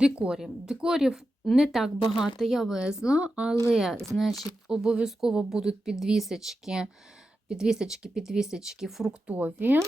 декорів. Декорів не так багато я везла, але, значить, обов'язково будуть підвісочки, підвісочки, підвісочки фруктові.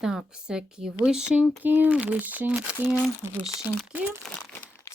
Так, всякі вишеньки, вишеньки, вишеньки,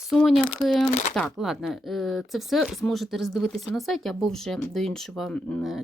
соняхи. Так, ладно, е, це все зможете роздивитися на сайті або вже до іншого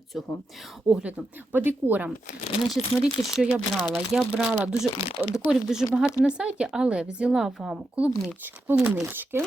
цього огляду. По декорам, значить, смотрите, що я брала. Я брала дуже декорів дуже багато на сайті, але взяла вам клубнички, полунички.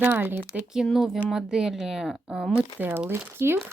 Далі такі нові моделі е, метеликів.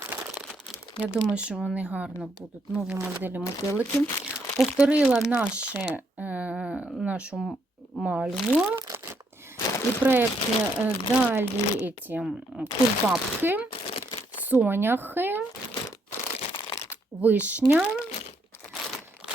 Я думаю, що вони гарно будуть. Нові моделі метеликів. Повторила наші, е, нашу мальву. І проекти е, далі ці кульбабки, соняхи, вишня.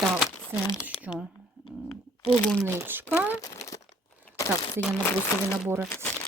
Так, це що? Полуничка. Так, це я набросові набори.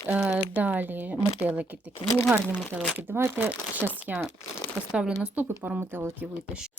Е, Далі метелики такі. Ну, гарні метелики. Давайте зараз я поставлю на стоп і пару метеликів витащу.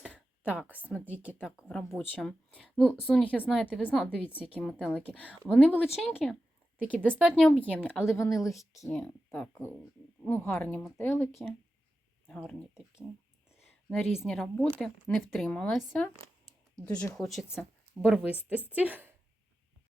Так, смотрите, так, в робочому. Ну, соняхи, знаєте, ви знаєте, дивіться, які метелики. Вони величенькі, такі достатньо об'ємні, але вони легкі. Так, е, ну, гарні метелики. Гарні такі. На різні роботи. Не втрималася. Дуже хочеться барвистості.